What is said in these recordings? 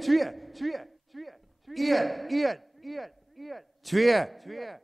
tre, tre, tre, en, en, en, en, tre, tre,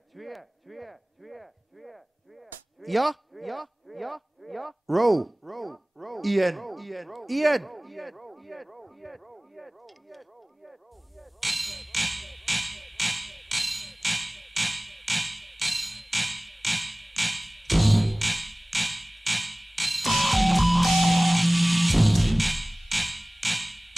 Ja, ja, ja, ja. Row, row, row. En,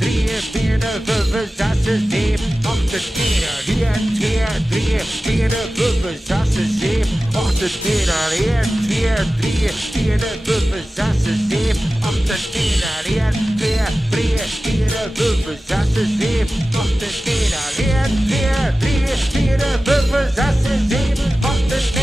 drei, vier, Würfel, sechs, sieben, acht, neun, eins, zwei, drei, vier, fünf, sechs, sieben, acht, neun, eins, zwei, drei, vier, fünf, sechs, sieben, acht, neun, eins, zwei, drei, vier, fünf, sechs, sieben, acht, neun, eins, zwei, drei, vier, fünf, sechs, sieben, acht,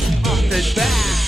huvudsassestiv Observerar huvudassassiv